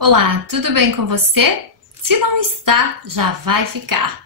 Olá, tudo bem com você? Se não está, já vai ficar.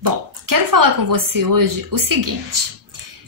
Bom, quero falar com você hoje o seguinte: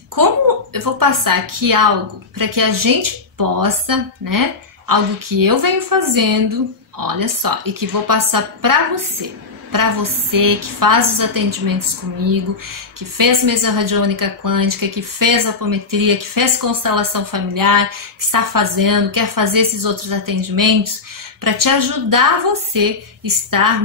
como eu vou passar aqui algo para que a gente possa, né? Algo que eu venho fazendo, olha só, e que vou passar para você para você que faz os atendimentos comigo, que fez mesa radiônica quântica, que fez apometria, que fez constelação familiar, que está fazendo, quer fazer esses outros atendimentos, para te ajudar você estar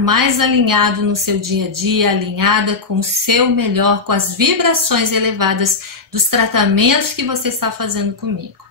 mais alinhado no seu dia a dia, alinhada com o seu melhor, com as vibrações elevadas dos tratamentos que você está fazendo comigo.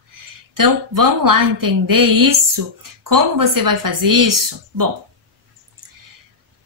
Então, vamos lá entender isso. Como você vai fazer isso? Bom,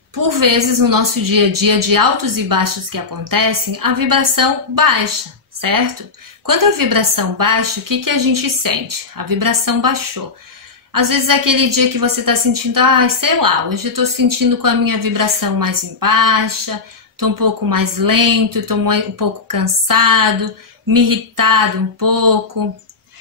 por vezes no nosso dia a dia de altos e baixos que acontecem, a vibração baixa, certo? Quando a vibração baixa, o que, que a gente sente? A vibração baixou. Às vezes é aquele dia que você está sentindo, ah, sei lá, hoje eu estou sentindo com a minha vibração mais em baixa, estou um pouco mais lento, estou um pouco cansado, me irritado um pouco,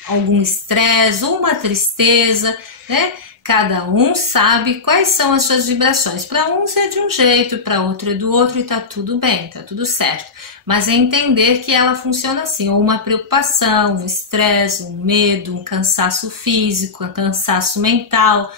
algum estresse ou uma tristeza, né? Cada um sabe quais são as suas vibrações. Para uns é de um jeito, para outro é do outro e tá tudo bem, tá tudo certo. Mas é entender que ela funciona assim, ou uma preocupação, um estresse, um medo, um cansaço físico, um cansaço mental,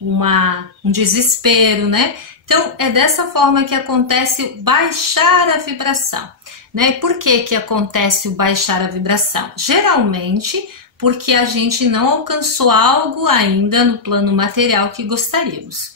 uma, um desespero, né? Então é dessa forma que acontece baixar a vibração. Né? E por que, que acontece o baixar a vibração? Geralmente porque a gente não alcançou algo ainda no plano material que gostaríamos,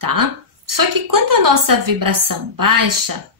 tá? Só que quando a nossa vibração baixa,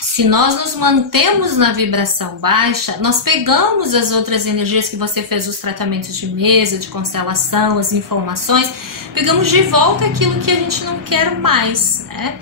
se nós nos mantemos na vibração baixa, nós pegamos as outras energias que você fez os tratamentos de mesa, de constelação, as informações, pegamos de volta aquilo que a gente não quer mais, né?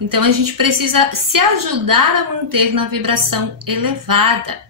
Então a gente precisa se ajudar a manter na vibração elevada.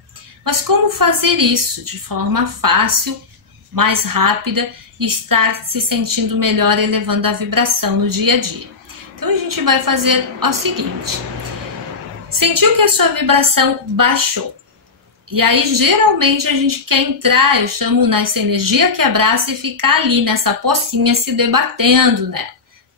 Mas como fazer isso de forma fácil, mais rápida e estar se sentindo melhor elevando a vibração no dia a dia? Então a gente vai fazer o seguinte: sentiu que a sua vibração baixou. E aí, geralmente, a gente quer entrar, eu chamo nessa energia que abraça e ficar ali nessa pocinha se debatendo, né?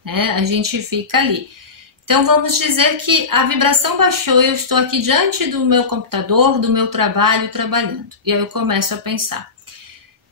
né? A gente fica ali. Então vamos dizer que a vibração baixou e eu estou aqui diante do meu computador, do meu trabalho, trabalhando. E aí eu começo a pensar: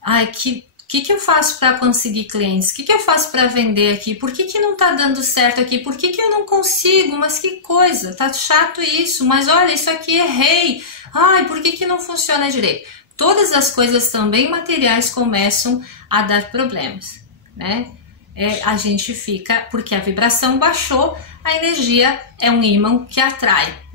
ai, que que, que eu faço para conseguir clientes? O que, que eu faço para vender aqui? Por que, que não está dando certo aqui? Por que, eu não consigo? Mas que coisa, tá chato isso. Mas olha, isso aqui errei. Ai, por que, que não funciona direito? Todas as coisas também materiais começam a dar problemas, né? É, a gente fica, porque a vibração baixou, a energia é um ímã que atrai,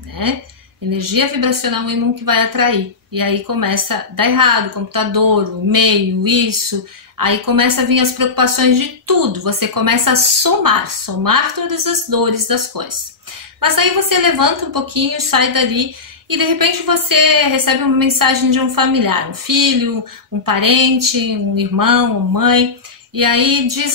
né? Energia vibracional é um ímã que vai atrair. E aí começa a dar errado, o computador, o e-mail, isso. Aí começa a vir as preocupações de tudo. Você começa a somar, somar todas as dores das coisas. Mas aí você levanta um pouquinho, sai dali e de repente você recebe uma mensagem de um familiar, um filho, um parente, um irmão, uma mãe, e aí diz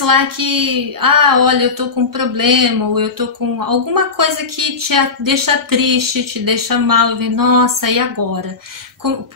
lá que, ah, olha, eu tô com um problema, ou eu tô com alguma coisa que te deixa triste, te deixa mal. Eu venho, nossa, e agora?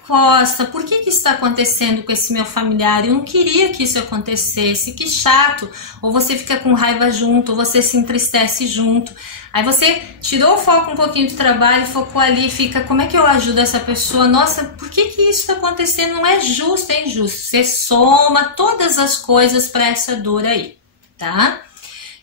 Costa, por que, que está acontecendo com esse meu familiar? Eu não queria que isso acontecesse, que chato. Ou você fica com raiva junto, ou você se entristece junto. Aí você tirou o foco um pouquinho do trabalho, focou ali fica, como é que eu ajudo essa pessoa? Nossa, por que, que isso está acontecendo? Não é justo, é injusto. Você soma todas as coisas para essa dor aí, tá?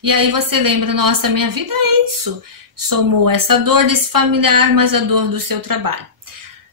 E aí você lembra, nossa, minha vida é isso. Somou essa dor desse familiar, mais a dor do seu trabalho.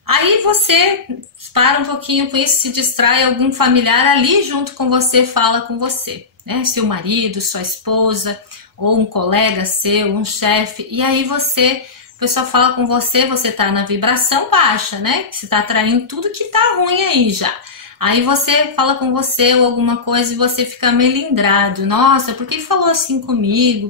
Aí você para um pouquinho com isso, se distrai, algum familiar ali junto com você fala com você, né? Seu marido, sua esposa, ou um colega seu, um chefe, e aí você, o pessoal fala com você, você tá na vibração baixa, né? Você tá atraindo tudo que tá ruim aí já. Aí você fala com você ou alguma coisa e você fica melindrado. Nossa, por que falou assim comigo?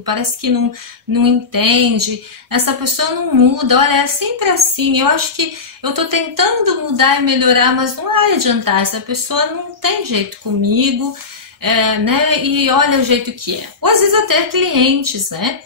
Parece que não, não entende. Essa pessoa não muda. Olha, é sempre assim. Eu acho que eu tô tentando mudar e melhorar, mas não vai adiantar. Essa pessoa não tem jeito comigo é, né? E olha o jeito que é. Ou às vezes até clientes, né?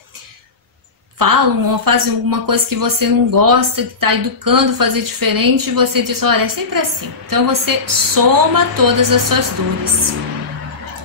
Falam ou fazem alguma coisa que você não gosta, que está educando fazer diferente, e você diz, olha, é sempre assim. Então você soma todas as suas dores.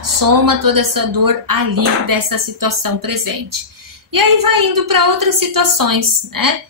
soma toda essa dor ali dessa situação presente. E aí vai indo para outras situações, né?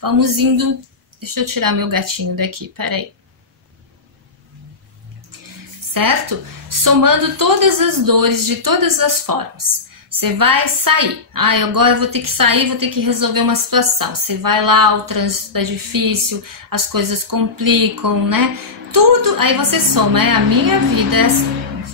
Vamos indo. Deixa eu tirar meu gatinho daqui, peraí. Certo? Somando todas as dores de todas as formas. Você vai sair. Ah, agora eu vou ter que sair, vou ter que resolver uma situação. Você vai lá, o trânsito é difícil, as coisas complicam, né? Tudo, aí você soma, é a minha vida, é assim,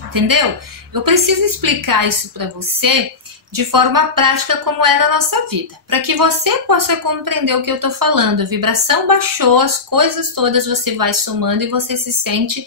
entendeu? Eu preciso explicar isso para você de forma prática como era a nossa vida, para que você possa compreender o que eu estou falando. A vibração baixou, as coisas todas você vai somando e você se sente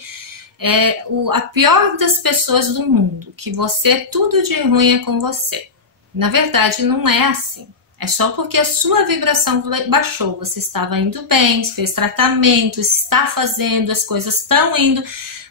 é o, a pior das pessoas do mundo, que você tudo de ruim é com você. Na verdade, não é assim. É só porque a sua vibração baixou. Você estava indo bem, fez tratamento, está fazendo, as coisas estão indo,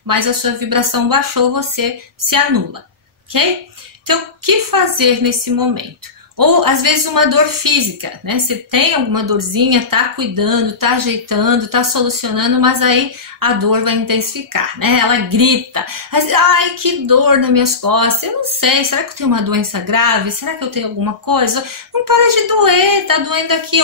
mas a sua vibração baixou, você se anula, ok? Então, o que fazer nesse momento? Ou às vezes uma dor física, né? Você tem alguma dorzinha, tá cuidando, tá ajeitando, tá solucionando, mas aí a dor vai intensificar, né? Ela grita, ai que dor nas minhas costas, eu não sei, será que eu tenho uma doença grave? Será que eu tenho alguma coisa? Não para de doer, tá doendo aqui,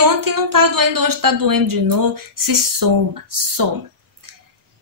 ontem não tá doendo, hoje tá doendo de novo. Se soma, soma,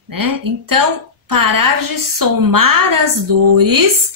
né? Então, parar de somar as dores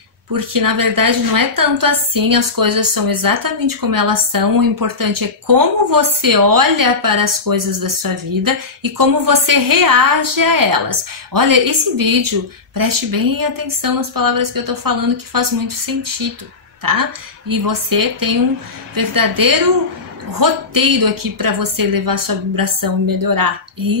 porque na verdade não é tanto assim, as coisas são exatamente como elas são. O importante é como você olha para as coisas da sua vida e como você reage a elas. Olha, esse vídeo, preste bem atenção nas palavras que eu estou falando, que faz muito sentido, tá? E você tem um verdadeiro roteiro aqui para você levar sua vibração melhorar e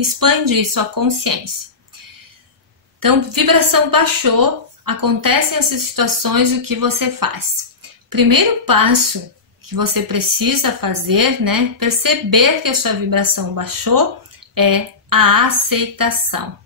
expandir sua consciência. Então, vibração baixou, acontecem essas situações, o que você faz? Primeiro passo que você precisa fazer, né? Perceber que a sua vibração baixou é a aceitação.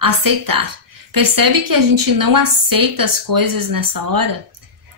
Aceitar. Percebe que a gente não aceita as coisas nessa hora?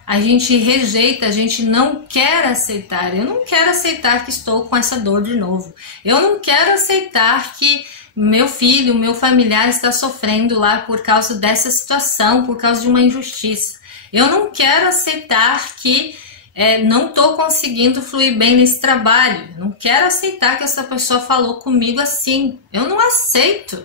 A gente rejeita, a gente não quer aceitar. Eu não quero aceitar que estou com essa dor de novo. Eu não quero aceitar que meu filho, meu familiar está sofrendo lá por causa dessa situação, por causa de uma injustiça. Eu não quero aceitar que é, não estou conseguindo fluir bem nesse trabalho. Não quero aceitar que essa pessoa falou comigo assim. Eu não aceito.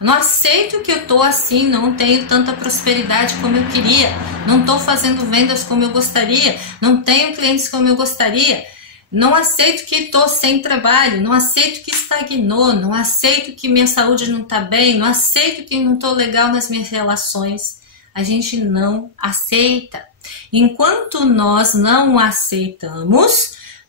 Eu não aceito que eu estou assim, não tenho tanta prosperidade como eu queria, não estou fazendo vendas como eu gostaria, não tenho clientes como eu gostaria. Não aceito que estou sem trabalho, não aceito que estagnou, não aceito que minha saúde não está bem, não aceito que não estou legal nas minhas relações. A gente não aceita. Enquanto nós não aceitamos,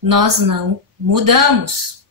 nós não mudamos.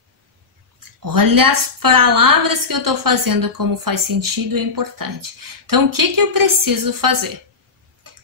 Olha as palavras que eu estou fazendo, como faz sentido e é importante. Então, o que, que eu preciso fazer?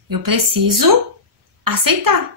Eu preciso aceitar.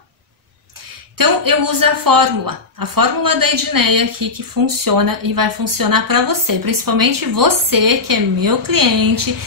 Então eu uso a fórmula, a fórmula da Edneia aqui que funciona e vai funcionar para você, principalmente você que é meu cliente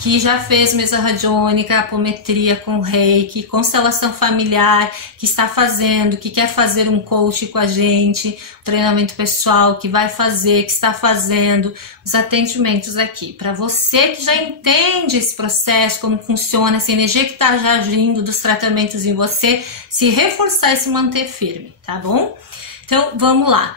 que já fez mesa radiônica, apometria com reiki, constelação familiar, que está fazendo, que quer fazer um coach com a gente, treinamento pessoal, que vai fazer, que está fazendo, os atendimentos aqui. Para você que já entende esse processo, como funciona, essa energia que está já agindo dos tratamentos em você, se reforçar e se manter firme, tá bom? Então vamos lá.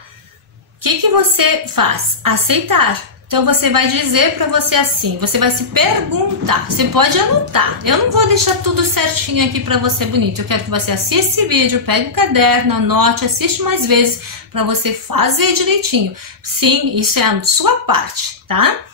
O que, que você faz? Aceitar então você vai dizer para você assim, você vai se perguntar, você pode anotar. Eu não vou deixar tudo certinho aqui para você bonito. Eu quero que você assista esse vídeo, pegue o caderno, anote, assiste mais vezes para você fazer direitinho. Sim, isso é a sua parte, tá?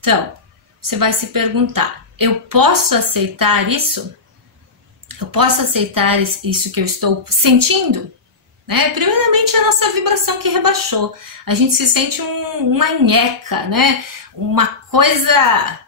Então, você vai se perguntar: eu posso aceitar isso? Eu posso aceitar isso que eu estou sentindo? Né? Primeiramente, a nossa vibração que rebaixou. A gente se sente um, uma nheca, né? uma coisa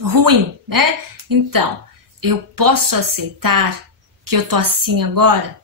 ruim. Né? Então, eu posso aceitar que eu tô assim agora?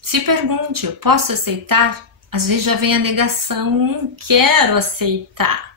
Se pergunte, eu posso aceitar? Às vezes já vem a negação, não quero aceitar.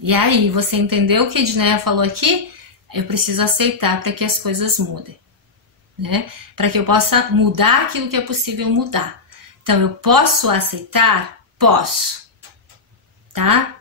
E aí, você entendeu o que a Edneia falou aqui? Eu preciso aceitar para que as coisas mudem né? Para que eu possa mudar aquilo que é possível mudar. Então, eu posso aceitar? Posso, tá?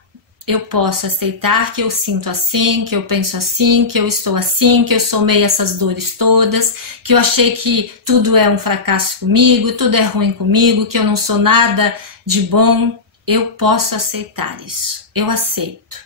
eu posso aceitar que eu sinto assim, que eu penso assim, que eu estou assim, que eu somei essas dores todas, que eu achei que tudo é um fracasso comigo, tudo é ruim comigo, que eu não sou nada de bom. Eu posso aceitar isso. Eu aceito.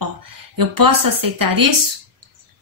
Ó, eu posso aceitar isso?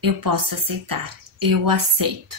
Eu posso aceitar. Eu aceito.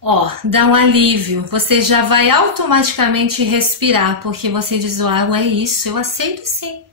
Ó, dá um alívio. Você já vai automaticamente respirar, porque você diz: Ah, é isso, eu aceito sim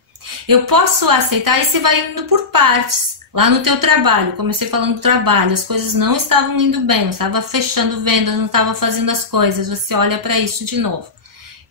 eu posso aceitar e você vai indo por partes. Lá no teu trabalho, comecei falando do trabalho, as coisas não estavam indo bem, eu estava fechando vendas, não estava fazendo as coisas. Você olha para isso de novo.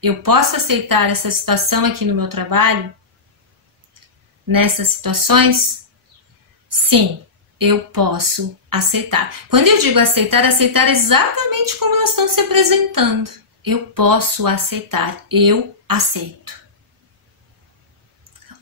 Eu posso aceitar essa situação aqui no meu trabalho? Nessas situações? Sim, eu posso aceitar. Quando eu digo aceitar, aceitar exatamente como nós estamos se apresentando. Eu posso aceitar, eu aceito.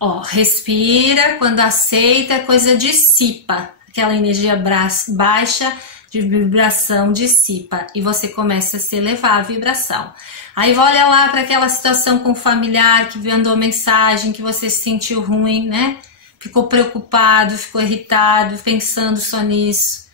Ó, respira, quando aceita, a coisa dissipa. Aquela energia baixa de vibração dissipa e você começa a se elevar a vibração. Aí olha lá para aquela situação com o familiar que mandou mensagem que você se sentiu ruim, né? Ficou preocupado, ficou irritado, pensando só nisso,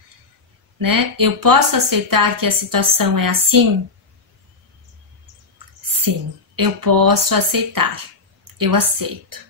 né? Eu posso aceitar que a situação é assim? Sim, eu posso aceitar. Eu aceito.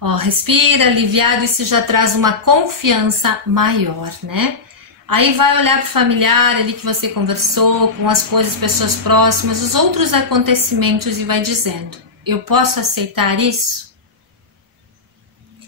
Ó, respira, aliviado, isso já traz uma confiança maior, né? Aí vai olhar para o familiar ali que você conversou, com as coisas, pessoas próximas, os outros acontecimentos e vai dizendo: Eu posso aceitar isso?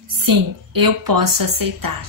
Sim, eu posso aceitar.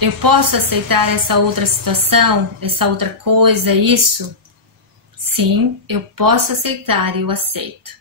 Eu posso aceitar essa outra situação, essa outra coisa, isso? Sim, eu posso aceitar eu aceito.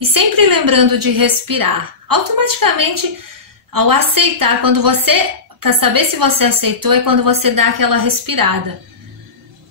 E sempre lembrando de respirar. Automaticamente, ao aceitar, quando você, para saber se você aceitou, é quando você dá aquela respirada.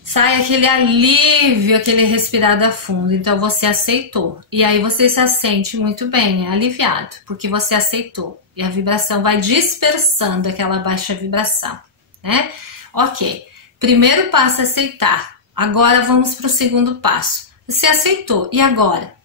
Sai aquele alívio, aquele respirada fundo. Então você aceitou. E aí você se sente muito bem, é aliviado, porque você aceitou. E a vibração vai dispersando aquela baixa vibração, né? Ok. Primeiro passo é aceitar. Agora vamos para o segundo passo. Você aceitou. E agora?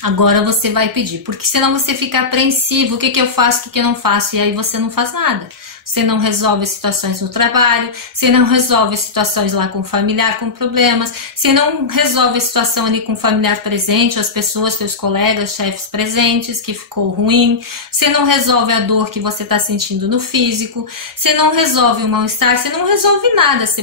Agora você vai pedir, porque senão você fica apreensivo, o que, que eu faço, o que, que eu não faço, e aí você não faz nada. Você não resolve situações no trabalho, você não resolve situações lá com o familiar com problemas, você não resolve a situação ali com o familiar presente, as pessoas, seus colegas, chefes presentes, que ficou ruim, você não resolve a dor que você está sentindo no físico, você não resolve o mal-estar, você não resolve nada, você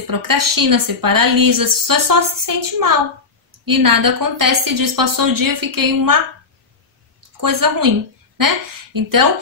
procrastina, você paralisa, você só se sente mal. E nada acontece e diz passou o dia, eu fiquei uma coisa ruim, né? Então,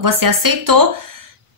você aceitou,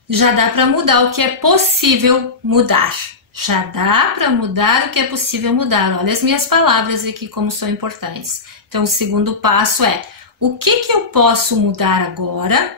já dá para mudar o que é possível mudar. Já dá para mudar o que é possível mudar. Olha as minhas palavras aqui como são importantes. Então, o segundo passo é: o que que eu posso mudar agora?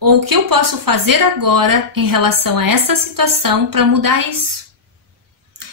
Ou o que eu posso fazer agora em relação a essa situação para mudar isso?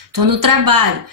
Estou no trabalho.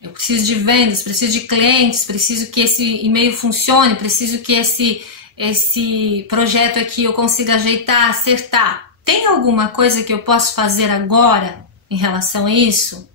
Eu preciso de vendas, preciso de clientes, preciso que esse e-mail funcione, preciso que esse, esse projeto aqui eu consiga ajeitar, acertar. Tem alguma coisa que eu posso fazer agora em relação a isso?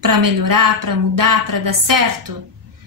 Para melhorar, para mudar, para dar certo?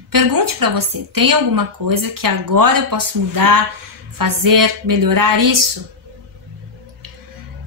Pergunte para você: tem alguma coisa que agora eu posso mudar, fazer, melhorar isso?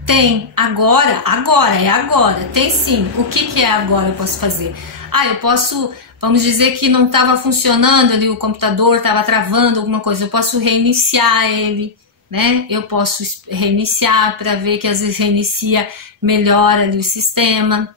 Tem, agora, agora, é agora, tem sim. O que, que é agora eu posso fazer? Ah, eu posso, vamos dizer que não estava funcionando ali o computador, estava travando alguma coisa, eu posso reiniciar ele, né? Eu posso reiniciar para ver que às vezes reinicia melhor ali o sistema.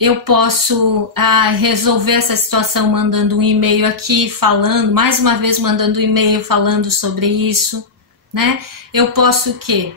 Eu posso ah, resolver essa situação mandando um e-mail aqui, falando, mais uma vez mandando um e-mail falando sobre isso, né? Eu posso o quê?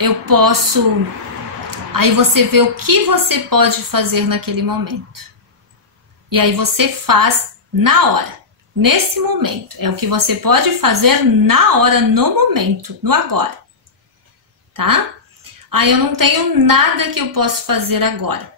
Eu posso. Aí você vê o que você pode fazer naquele momento. E aí você faz na hora, nesse momento. É o que você pode fazer na hora, no momento, no agora. Tá? Aí eu não tenho nada que eu posso fazer agora.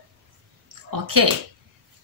Ok?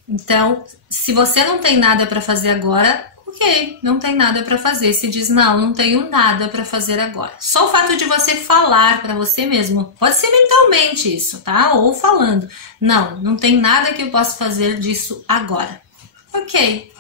Então, se você não tem nada para fazer agora, ok, não tem nada para fazer. Se diz não, não tenho nada para fazer agora. Só o fato de você falar para você mesmo, pode ser mentalmente isso, tá? Ou falando, não, não tem nada que eu possa fazer disso agora. Ok.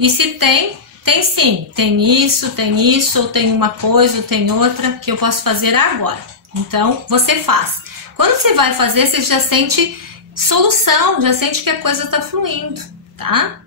E se tem, Tem sim, tem isso, tem isso, ou tem uma coisa, ou tem outra que eu posso fazer agora. Então, você faz. Quando você vai fazer, você já sente solução, já sente que a coisa está fluindo, tá?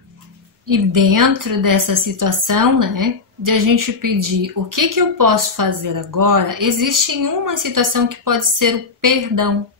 E dentro dessa situação, né, de a gente pedir o que, que eu posso fazer agora, existe uma situação que pode ser o perdão.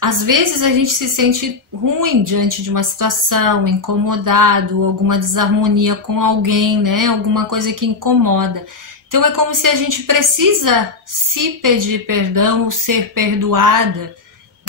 Às vezes a gente se sente ruim diante de uma situação, incomodado, alguma desarmonia com alguém, né? Alguma coisa que incomoda. Então é como se a gente precisa se pedir perdão ou ser perdoada,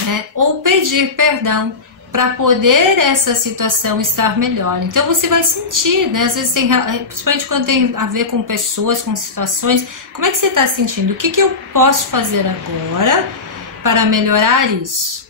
né? Ou pedir perdão para poder essa situação estar melhor. Então você vai sentir, né? Às vezes tem, principalmente quando tem a ver com pessoas, com situações, como é que você está sentindo? O que, que eu posso fazer agora para melhorar isso?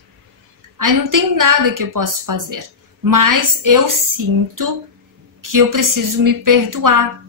Aí não tem nada que eu possa fazer, mas eu sinto que eu preciso me perdoar.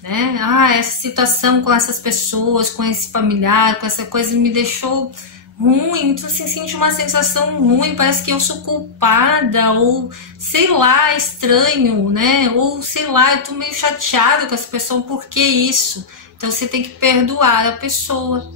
Né? Ah, essa situação com essas pessoas, com esse familiar, com essa coisa me deixou ruim, então você sente uma sensação ruim, parece que eu sou culpada, ou sei lá, estranho, né? Ou sei lá, eu tô meio chateada com essa pessoa, por que isso? Então você tem que perdoar a pessoa.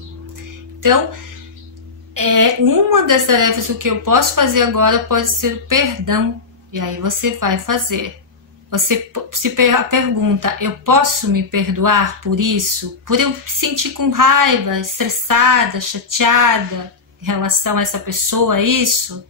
Então, é uma das tarefas que eu posso fazer agora pode ser o perdão. E aí você vai fazer. Você se pergunta: eu posso me perdoar por isso? Por eu sentir com raiva, estressada, chateada em relação a essa pessoa, isso?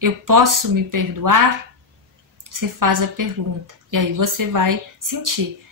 Eu posso me perdoar? Você faz a pergunta e aí você vai sentir.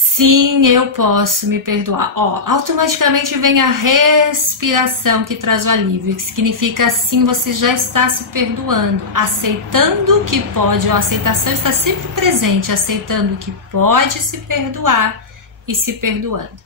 Sim, eu posso me perdoar. Ó, automaticamente vem a respiração que traz o alívio, que significa assim você já está se perdoando, aceitando que pode, a aceitação está sempre presente, aceitando que pode se perdoar e se perdoando.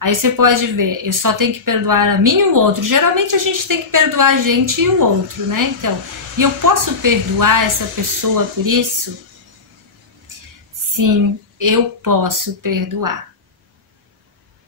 Aí você pode ver, eu só tenho que perdoar a mim e o outro. Geralmente a gente tem que perdoar a gente e o outro, né? Então, e eu posso perdoar essa pessoa por isso? Sim, eu posso perdoar.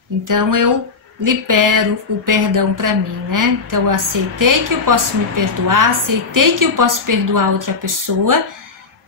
Então eu libero o perdão para mim, né? Então eu aceitei que eu posso me perdoar, aceitei que eu posso perdoar outra pessoa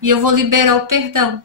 e eu vou liberar o perdão.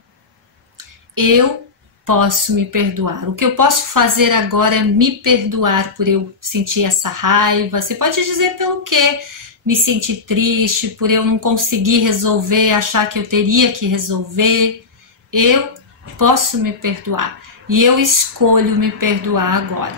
Eu posso me perdoar. O que eu posso fazer agora é me perdoar por eu sentir essa raiva. Você pode dizer pelo quê? Me sentir triste, por eu não conseguir resolver, achar que eu teria que resolver. Eu posso me perdoar e eu escolho me perdoar agora.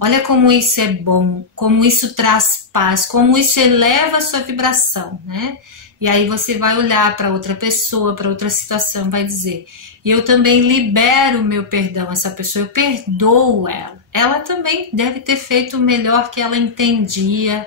Olha como isso é bom, como isso traz paz, como isso eleva a sua vibração, né? E aí você vai olhar para outra pessoa, para outra situação, vai dizer: e eu também libero o meu perdão a essa pessoa, eu perdoo ela. Ela também deve ter feito o melhor que ela entendia,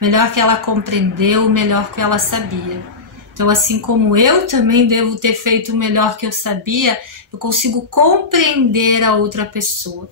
melhor que ela compreendeu, o melhor que ela sabia. Então, assim como eu também devo ter feito o melhor que eu sabia, eu consigo compreender a outra pessoa.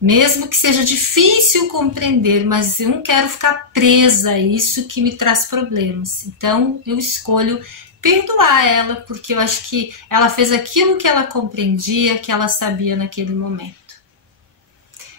Mesmo que seja difícil compreender, mas eu não quero ficar presa a isso que me traz problemas. Então, eu escolho perdoar ela, porque eu acho que ela fez aquilo que ela compreendia, que ela sabia naquele momento.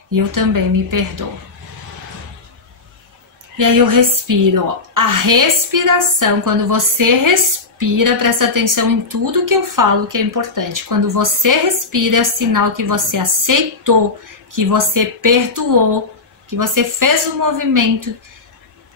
E eu também me perdoo. E aí eu respiro, ó. A respiração, quando você respira, presta atenção em tudo que eu falo que é importante. Quando você respira, é sinal que você aceitou, que você perdoou, que você fez o movimento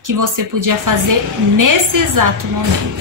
que você podia fazer nesse exato momento.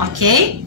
OK?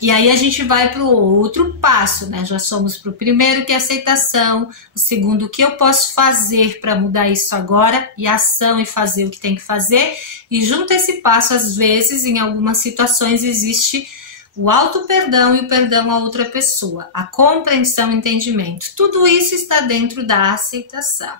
E aí a gente vai para o outro passo, né? Já somos para o primeiro que é aceitação, o segundo o que eu posso fazer para mudar isso agora e ação e fazer o que tem que fazer. E junto a esse passo, às vezes, em algumas situações existe o auto perdão e o perdão a outra pessoa, a compreensão, entendimento. Tudo isso está dentro da aceitação,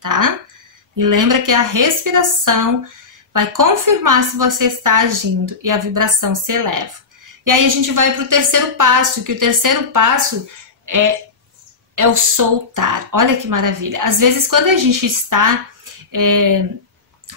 tá? E lembra que a respiração vai confirmar se você está agindo e a vibração se eleva. E aí a gente vai para o terceiro passo, que o terceiro passo é, é o soltar. Olha que maravilha. Às vezes, quando a gente está. É,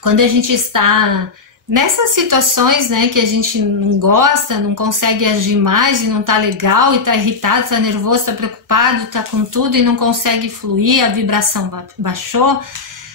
quando a gente está nessas situações né, que a gente não gosta, não consegue agir mais e não tá legal, e tá irritado, tá nervoso, tá preocupado, tá com tudo e não consegue fluir, a vibração baixou,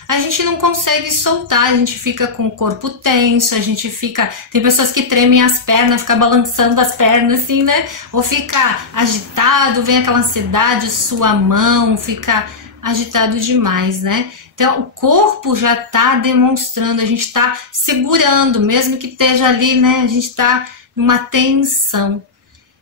a gente não consegue soltar, a gente fica com o corpo tenso, a gente fica. Tem pessoas que tremem as pernas, fica balançando as pernas assim, né? Ou fica agitado, vem aquela ansiedade, sua mão, fica agitado demais, né? Então, o corpo já está demonstrando, a gente está segurando, mesmo que esteja ali, né? A gente está numa tensão,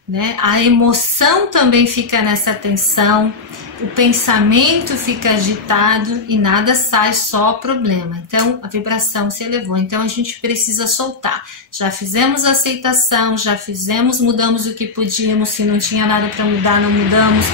né? A emoção também fica nessa tensão o pensamento fica agitado e nada sai, só problema. Então a vibração se elevou. Então a gente precisa soltar. Já fizemos aceitação, já fizemos, mudamos o que podíamos. Se não tinha nada para mudar, não mudamos.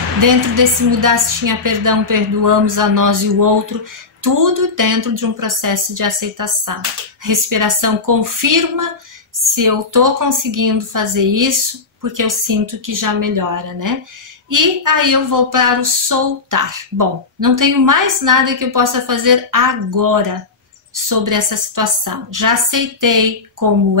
Dentro desse mudar, se tinha perdão, perdoamos a nós e o outro. Tudo dentro de um processo de aceitação. Respiração confirma se eu estou conseguindo fazer isso, porque eu sinto que já melhora, né? E aí eu vou para o soltar. Bom, não tenho mais nada que eu possa fazer agora sobre essa situação. Já aceitei como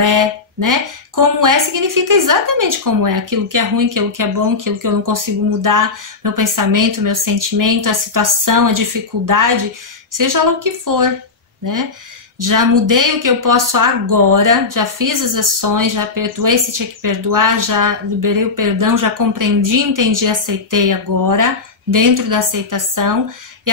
é, né? Como é significa exatamente como é, aquilo que é ruim, aquilo que é bom, aquilo que eu não consigo mudar, meu pensamento, meu sentimento, a situação, a dificuldade, seja lá o que for, né? Já mudei o que eu posso agora, já fiz as ações, já perdoei se tinha que perdoar, já liberei o perdão, já compreendi, entendi, aceitei agora, dentro da aceitação, e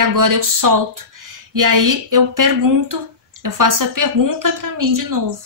agora eu solto. E aí eu pergunto, eu faço a pergunta para mim de novo.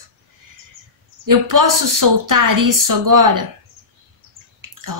Eu posso soltar isso agora?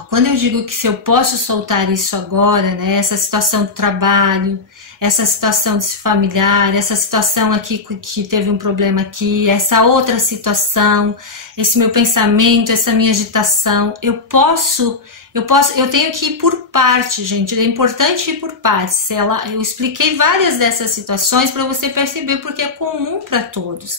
Quando eu digo que se eu posso soltar isso agora, né, essa situação do trabalho, essa situação desse familiar, essa situação aqui que teve um problema aqui, essa outra situação, esse meu pensamento, essa minha agitação, eu posso, eu posso, eu tenho que ir por parte, gente. É importante ir por partes. Ela, eu expliquei várias dessas situações para você perceber porque é comum para todos,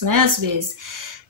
né? Às vezes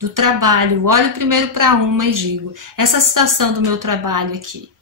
do trabalho, olho primeiro para uma e digo: essa situação do meu trabalho aqui,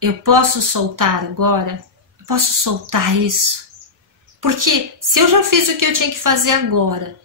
eu posso soltar agora? Eu posso soltar isso? Porque se eu já fiz o que eu tinha que fazer agora,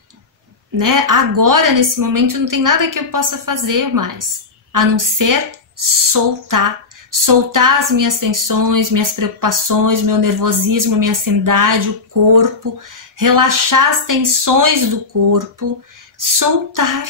né? Agora, nesse momento, não tem nada que eu possa fazer mais, a não ser soltar. Soltar as minhas tensões, minhas preocupações, meu nervosismo, minha ansiedade, o corpo, relaxar as tensões do corpo, soltar.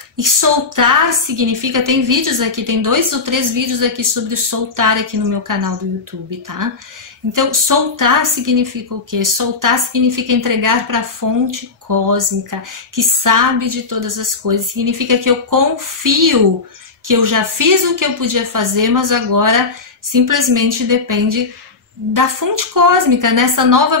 E soltar significa, tem vídeos aqui, tem dois ou três vídeos aqui sobre soltar aqui no meu canal do YouTube, tá? Então, soltar significa o quê? Soltar significa entregar para a fonte cósmica, que sabe de todas as coisas. Significa que eu confio que eu já fiz o que eu podia fazer, mas agora simplesmente depende da fonte cósmica, nessa nova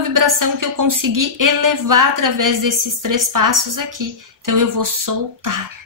vibração que eu consegui elevar através desses três passos aqui. Então, eu vou soltar.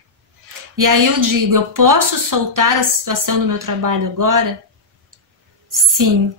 E aí eu digo, eu posso soltar a situação do meu trabalho agora? Sim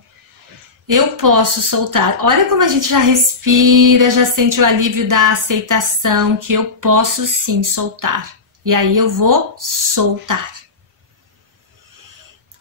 eu posso soltar. Olha como a gente já respira, já sente o alívio da aceitação, que eu posso sim soltar. E aí eu vou soltar.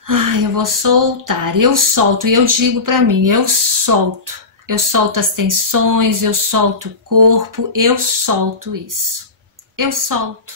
Ai, eu vou soltar. Eu solto e eu digo para mim, eu solto. Eu solto as tensões, eu solto o corpo, eu solto isso. Eu solto.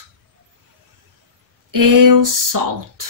Eu solto.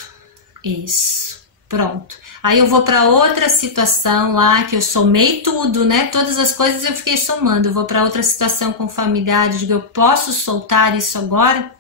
Isso. Pronto. Aí eu vou para outra situação lá que eu somei tudo, né? Todas as coisas eu fiquei somando. Eu vou para outra situação com familiares, eu posso soltar isso agora?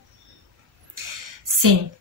Sim,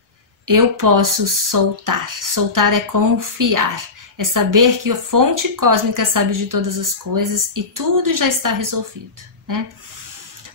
eu posso soltar. Soltar é confiar, é saber que a fonte cósmica sabe de todas as coisas e tudo já está resolvido, né?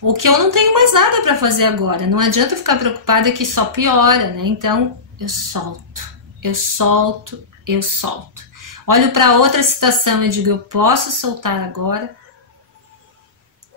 O que eu não tenho mais nada para fazer agora. Não adianta ficar preocupada que só piora, né? Então eu solto, eu solto, eu solto. Olho para outra situação e digo: eu posso soltar agora?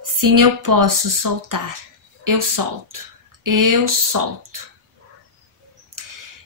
Sim, eu posso soltar. Eu solto. Eu solto.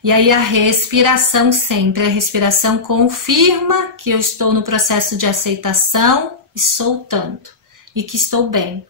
E aí a respiração sempre, a respiração confirma que eu estou no processo de aceitação e soltando e que estou bem,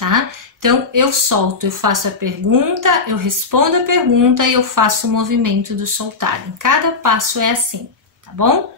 tá? Então eu solto, eu faço a pergunta, eu respondo a pergunta e eu faço o movimento do soltar. Em cada passo é assim, tá bom?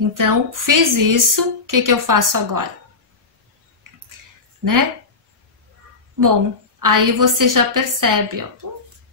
Então fiz isso, o que, que eu faço agora? Né? Bom, aí você já percebe, ó,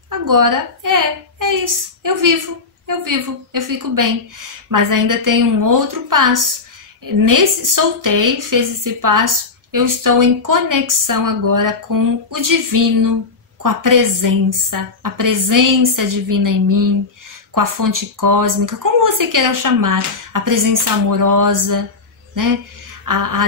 agora é, é isso, eu vivo, eu vivo, eu fico bem. Mas ainda tem um outro passo nesse soltei, fez esse passo, eu estou em conexão agora com o divino, com a presença, a presença divina em mim, com a fonte cósmica, como você queira chamar, a presença amorosa, né? A, a,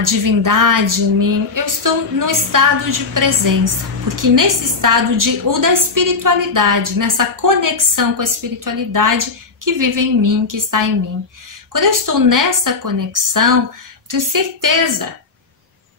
divindade em mim, eu estou no estado de presença, porque nesse estado de ou da espiritualidade, nessa conexão com a espiritualidade que vive em mim, que está em mim. Quando eu estou nessa conexão, tenho certeza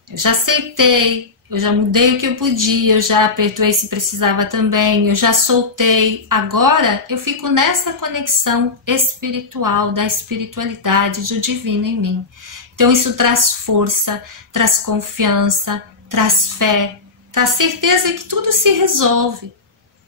eu já aceitei, eu já mudei o que eu podia, eu já perdoei se precisava também, eu já soltei. Agora eu fico nessa conexão espiritual, da espiritualidade, do divino em mim. Então isso traz força, traz confiança, traz fé, traz certeza que tudo se resolve,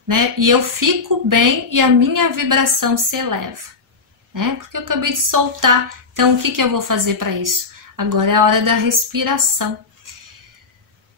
né? E eu fico bem e a minha vibração se eleva, né? Porque eu acabei de soltar. Então o que, que eu vou fazer para isso? Agora é a hora da respiração.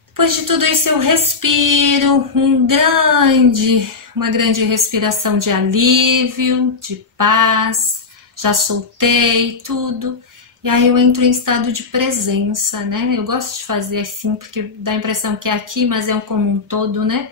Depois de tudo isso eu respiro um grande, uma grande respiração de alívio, de paz. Já soltei tudo. E aí eu entro em estado de presença, né? Eu gosto de fazer assim porque dá a impressão que é aqui, mas é um como um todo, né?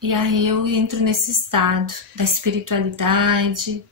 E aí eu entro nesse estado da espiritualidade,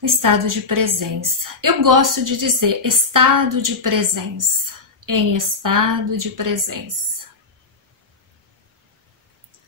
estado de presença. Eu gosto de dizer estado de presença em estado de presença.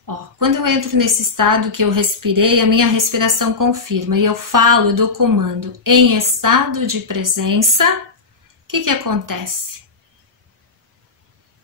Ó, quando eu entro nesse estado que eu respirei, a minha respiração confirma e eu falo do comando em estado de presença, o que, que acontece?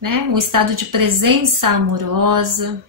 Né? Um estado de presença amorosa,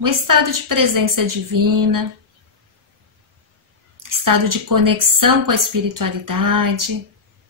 um estado de presença divina, estado de conexão com a espiritualidade.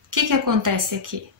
O que, que acontece aqui?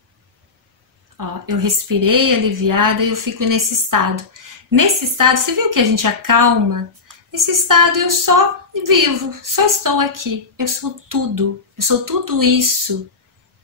Ó, eu respirei aliviada e eu fico nesse estado. Nesse estado, você viu que a gente acalma? Nesse estado eu só vivo, só estou aqui. Eu sou tudo, eu sou tudo isso.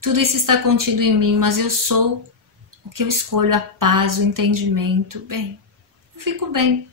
Tudo isso está contido em mim, mas eu sou o que eu escolho, a paz, o entendimento. Bem, eu fico bem.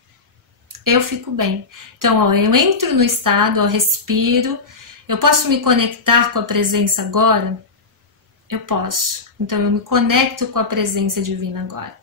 Eu fico bem. Então, ó, eu entro no estado, ó, respiro. Eu posso me conectar com a presença agora? Eu posso. Então eu me conecto com a presença divina agora.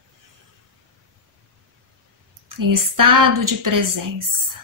Em estado de presença.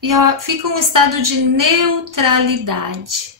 E ó, fica um estado de neutralidade,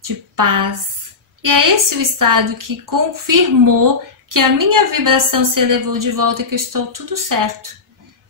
de paz. E é esse o estado que confirmou que a minha vibração se elevou de volta e que eu estou tudo certo.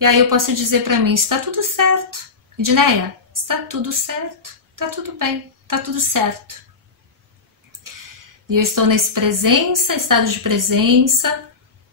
E aí eu posso dizer para mim, está tudo certo. Edneia, está tudo certo. Está tudo bem, está tudo certo. E eu estou nesse presença, estado de presença.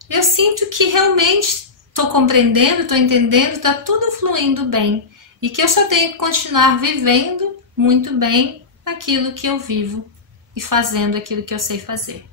Eu sinto que realmente estou compreendendo, estou entendendo, está tudo fluindo bem. E que eu só tenho que continuar vivendo muito bem aquilo que eu vivo e fazendo aquilo que eu sei fazer.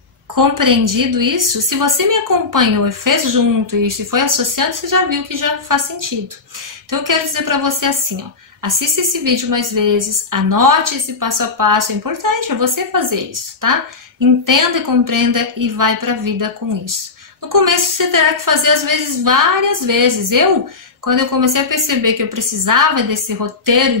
Compreendido isso, se você me acompanhou e fez junto isso e foi associado, você já viu que já faz sentido. Então eu quero dizer para você assim, ó, Assista esse vídeo mais vezes, anote esse passo a passo, é importante, você fazer isso, tá? Entenda e compreenda e vai para a vida com isso. No começo você terá que fazer às vezes várias vezes. Eu, quando eu comecei a perceber que eu precisava desse roteiro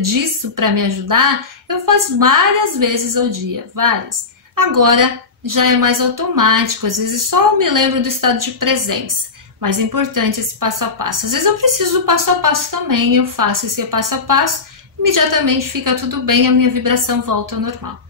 disso para me ajudar, eu faço várias vezes ao dia, várias. Agora já é mais automático, às vezes só me lembro do estado de presença mais importante esse passo a passo. Às vezes eu preciso do passo a passo também, eu faço esse passo a passo, imediatamente fica tudo bem, a minha vibração volta ao normal,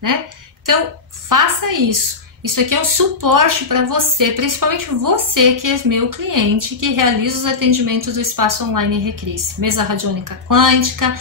né? Então, faça isso. Isso aqui é um suporte para você, principalmente você que é meu cliente, que realiza os atendimentos do espaço online Recris, mesa radiônica quântica,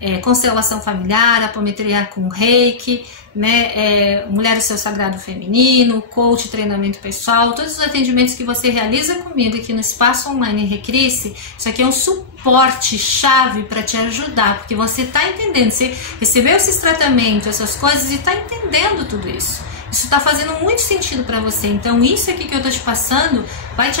é, constelação familiar, apometria com reiki, né, é, Mulher o Seu Sagrado Feminino, coach, treinamento pessoal, todos os atendimentos que você realiza comigo aqui no Espaço Online Recrisse, isso aqui é um suporte chave para te ajudar, porque você está entendendo, você recebeu esses tratamentos, essas coisas e está entendendo tudo isso. Isso está fazendo muito sentido para você. Então, isso aqui que eu tô te passando vai te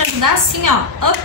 ajudar assim, ó, up,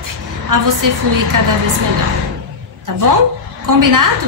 a você fluir cada vez melhor. Tá bom? Combinado?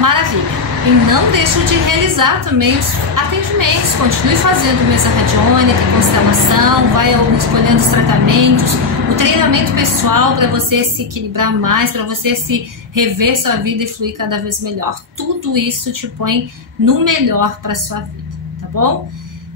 Maravilha! E não deixe de realizar também os atendimentos. Continue fazendo mesa radiônica, constelação, vai escolhendo os tratamentos, o treinamento pessoal para você se equilibrar mais, para você se rever sua vida e fluir cada vez melhor. Tudo isso te põe no melhor para sua vida, tá bom?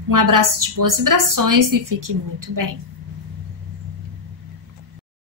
Um abraço de boas vibrações e fique muito bem.